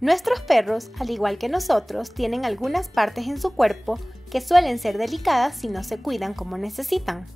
Nuestros perros, al igual que nosotros, tienen algunas partes en su cuerpo que suelen ser delicadas si no se cuidan como necesitan.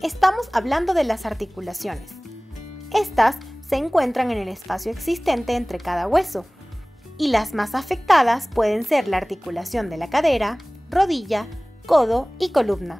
Estamos hablando de las articulaciones. Estas se encuentran en el espacio existente entre cada hueso, y las más afectadas pueden ser la articulación de la cadera, rodilla, codo y columna.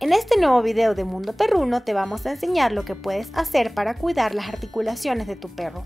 En este nuevo video de Mundo Perruno te vamos a enseñar lo que puedes hacer para cuidar las articulaciones de tu perro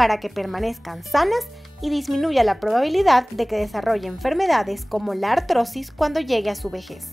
para que permanezcan sanas y disminuya la probabilidad de que desarrolle enfermedades como la artrosis cuando llegue a su vejez.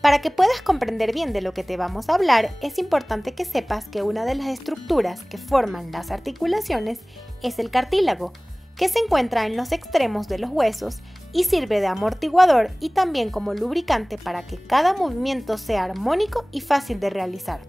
Para que puedas comprender bien de lo que te vamos a hablar, es importante que sepas que una de las estructuras que forman las articulaciones es el cartílago, que se encuentra en los extremos de los huesos y sirve de amortiguador y también como lubricante para que cada movimiento sea armónico y fácil de realizar.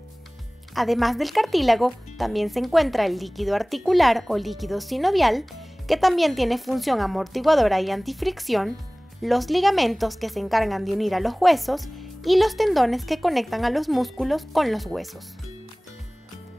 Además del cartílago, también se encuentra el líquido articular o líquido sinovial, que también tiene función amortiguadora y antifricción, los ligamentos que se encargan de unir a los huesos y los tendones que conectan a los músculos con los huesos.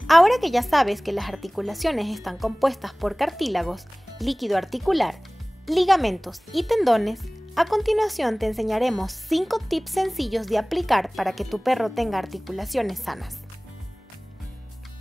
Ahora que ya sabes que las articulaciones están compuestas por cartílagos, líquido articular, ligamentos y tendones, a continuación te enseñaremos 5 tips sencillos de aplicar para que tu perro tenga articulaciones sanas.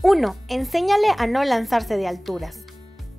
1. Enséñale a no lanzarse de alturas.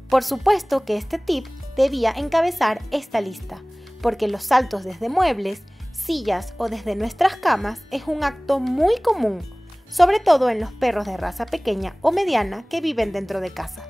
Por supuesto que este tip debía encabezar esta lista, porque los saltos desde muebles, sillas o desde nuestras camas es un acto muy común, sobre todo en los perros de raza pequeña o mediana que viven dentro de casa.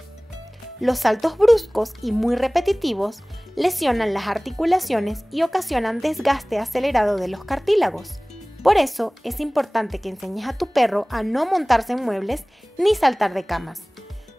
Los saltos bruscos y muy repetitivos lesionan las articulaciones y ocasionan desgaste acelerado de los cartílagos. Por eso es importante que enseñes a tu perro a no montarse en muebles ni saltar de camas.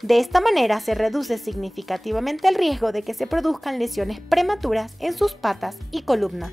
De esta manera se reduce significativamente el riesgo de que se produzcan lesiones prematuras en sus patas y columna.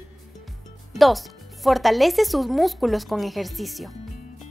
2. Fortalece sus músculos con ejercicio.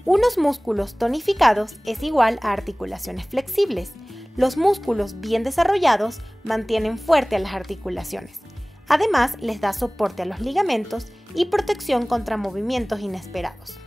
Unos músculos tonificados es igual a articulaciones flexibles los músculos bien desarrollados mantienen fuerte a las articulaciones. Además, les da soporte a los ligamentos y protección contra movimientos inesperados.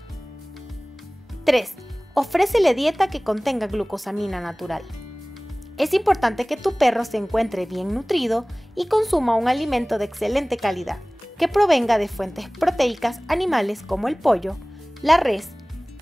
3. Ofrécele dieta que contenga glucosamina natural. Es importante que tu perro se encuentre bien nutrido y consuma un alimento de excelente calidad, que provenga de fuentes proteicas animales como el pollo, la res,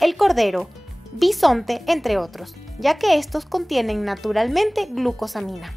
el cordero, bisonte, entre otros, ya que estos contienen naturalmente glucosamina,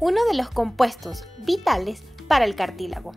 uno de los compuestos vitales para el cartílago.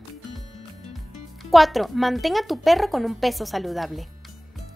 4. Mantenga a tu perro con un peso saludable.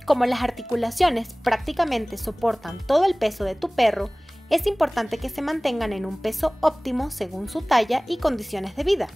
Como las articulaciones prácticamente soportan todo el peso de tu perro, es importante que se mantengan en un peso óptimo según su talla y condiciones de vida.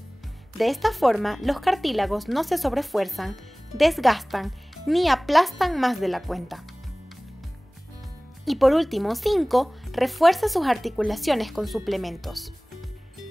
De esta forma, los cartílagos no se sobrefuerzan, desgastan ni aplastan más de la cuenta. Y por último, 5. Refuerza sus articulaciones con suplementos.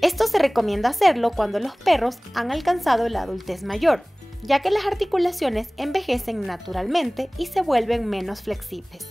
Esto se recomienda hacerlo cuando los perros han alcanzado la adultez mayor, ya que las articulaciones envejecen naturalmente y se vuelven menos flexibles.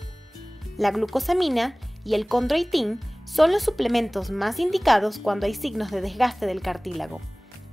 La glucosamina y el condroitin son los suplementos más indicados cuando hay signos de desgaste del cartílago,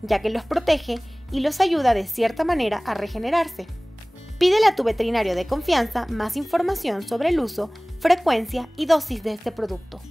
ya que los protege y los ayuda de cierta manera a regenerarse. Pídele a tu veterinario de confianza más información sobre el uso, frecuencia y dosis de este producto.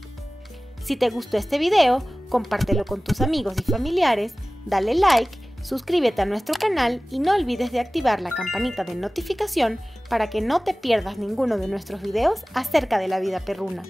Si te gustó este video, compártelo con tus amigos y familiares, dale like, suscríbete a nuestro canal y no olvides de activar la campanita de notificación para que no te pierdas ninguno de nuestros videos acerca de la vida perruna.